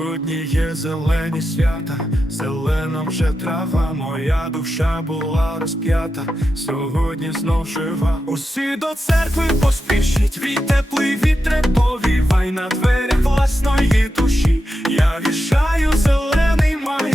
Сьогодні є зелені свята, зелена вже трава, моя душа була розп'ята, сьогодні знов жива. Усі до церкви поспішіть, від теплий вітре повівай на дверях власної душі. Я вішаю зелений май,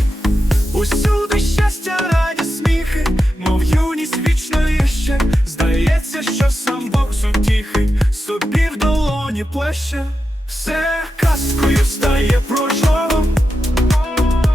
усюди щастя, радість, сміхи, мов юність вічно ще. Здається, що сам Бог сутіхи, собі в долоні плеще. Все казкою стає прожогом,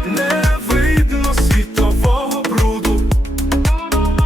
не видно світового бруду,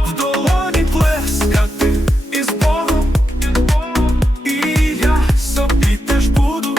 в долоні плескати із Богом, і я собі теж буду.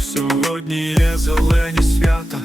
Сьогодні є зелені свята,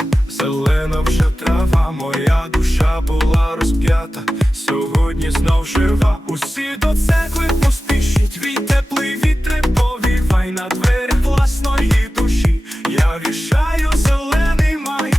зелена вже трава, моя душа була розп'ята, сьогодні знов жива. Усі до церкви поспішіть, від теплий вітри повівай на дверях власної душі. Я вішаю зелений май,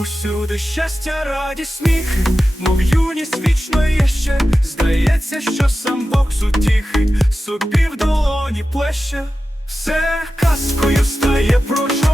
усюди щастя, радість, сміхи, мов юність вічно є ще. Здається, що сам Бог сутіхи, собі в долоні плеще. Все казкою стає прожогом,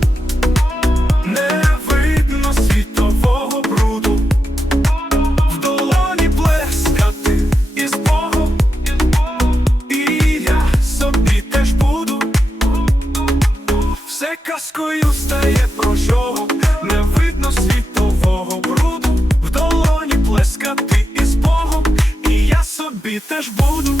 казкою стає прожогом, не видно світового бруду, в долоні плескати із Богом, і я собі теж буду.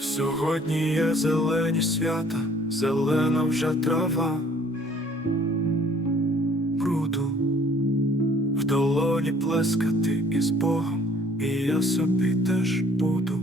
Сьогодні є зелені свята, зелена вже трава, долоні плескати із Богом, і я собі теж буду.